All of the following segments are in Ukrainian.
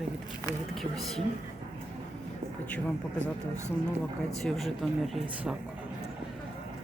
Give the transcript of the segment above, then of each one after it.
Привітки, привітки усім. Хочу вам показати основну локацію в Житомирі Ісаку.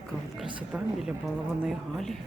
Така от красота біля балованої галі.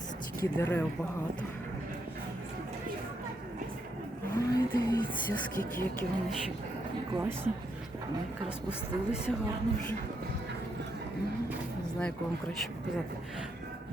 Стільки дерев багато. Ой, дивіться, скільки які вони ще класні. Як розпустилися гарно вже. Не знаю, яку вам краще показати.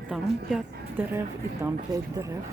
Там 5 дерев і там 5 дерев.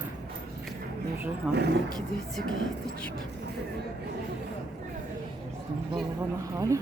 Дуже гарненькі, дивіться, квіточки. Балована Галя.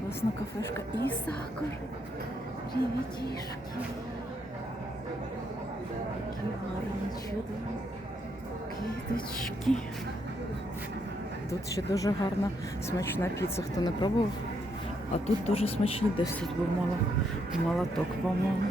Класна кафешка. І сакур. Привітішки. Такі гарні, чудові. Квіточки. Тут ще дуже гарна смачна піца, хто не пробував. А тут дуже смачні, десь тут мало, молоток, по-моєму.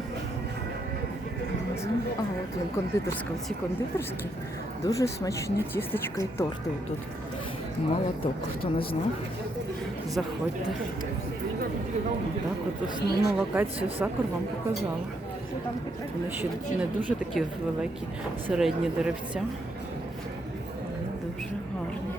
Кондитерська. Ці кондитерські дуже смачні тістечка і торти тут. Молоток, хто не знав, заходьте. Так, от основну локацію сакур вам показала. Вони ще не дуже такі великі, середні деревця. Але дуже гарні.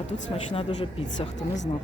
А тут смачна дуже піца, хто не знав.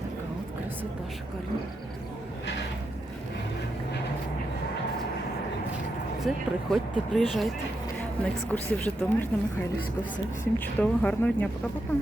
Така от красота шикарна. Це приходьте, приїжджайте на екскурсії в Житомир на Михайлівську. Все, всім чудово, гарного дня, пока-пока.